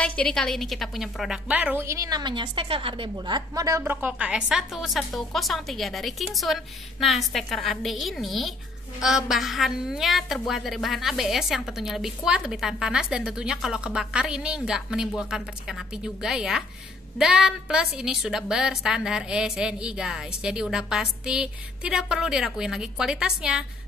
guys, jadi kali ini kita punya produk baru. Ini namanya steker RD bulat, model brokol KS1103 dari Kingsun. Nah, steker RD ini uh, bahannya terbuat dari bahan ABS yang tentunya lebih kuat, lebih tahan panas dan tentunya kalau kebakar ini nggak menimbulkan percikan api juga ya dan plus ini sudah berstandar SNI guys. Jadi udah pasti tidak perlu diraguin lagi kualitasnya.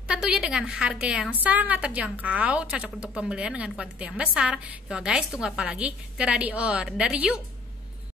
Tentunya dengan harga yang sangat terjangkau cocok untuk pembelian dengan kuantitas yang besar. Coba guys tunggu apa lagi? Geradi order yuk